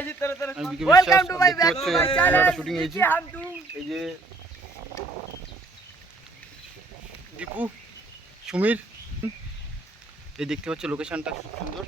আমি বিকে welcome to my back to my channel shooting হয়েছি এই যে দীপু সুমির এই দেখতে পাচ্ছ লোকেশনটা খুব সুন্দর।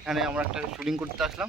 এখানে আমরা একটা শুটিং করতে আসলাম।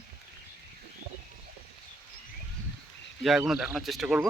জায়গাগুলো দেখানোর চেষ্টা করব।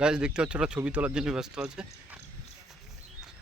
গাছ দেখতে পাচ্ছ ওরা ছবি তোলার জন্য ব্যস্ত আছে।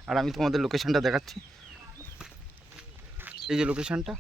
আর আমি তোমাদের লোকেশনটা দেখাচ্ছি। এই যে লোকেশনটা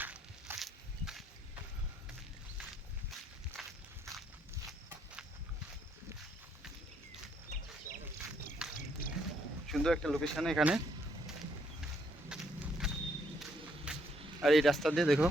সুন্দর একটা লোকেশন এখানে। আর এই রাস্তা দিয়ে দেখো,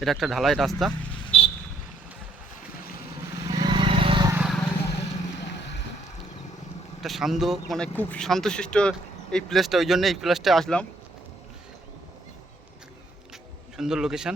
এটা একটা ঢালাই রাস্তা। একটা শান্ত মানে খুব শান্তশিষ্ট এই প্লেসটা ওই জন্য এই প্লেসটায় আসলাম। সুন্দর লোকেশন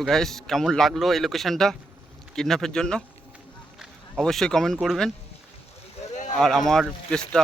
তো গাইস কেমন লাগল এই লোকেশনটা কিডন্যাপের জন্য? অবশ্যই কমেন্ট করবেন। আর আমার পেজটা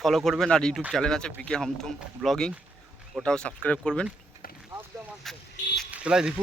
ফলো করবেন। আর ইউটিউব চ্যানেল আছে পিকে হামতুম ব্লগিং ওটাও সাবস্ক্রাইব করবেন। চলাই দীপু,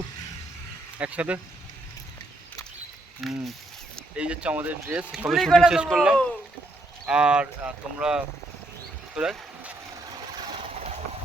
একসাথে। এই হচ্ছে আমাদের ড্রেস সবে গুলি শুটিং শেষ করলাম। আর তোমরা কোথায়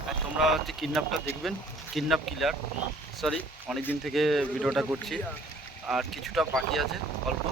আর তোমরা হচ্ছে কিডন্যাপটা দেখবেন কিডন্যাপ কিলার সরি অনেক দিন থেকে ভিডিওটা করছি। আর কিছুটা বাকি আছে, অল্প।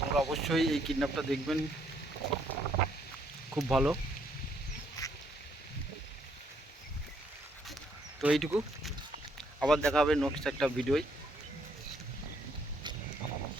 তোমরা অবশ্যই এই কিডন্যাপটা দেখবেন, খুব ভালো। তো এইটুকু। আবার দেখা হবে নেক্সট একটা ভিডিওই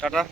টাটা।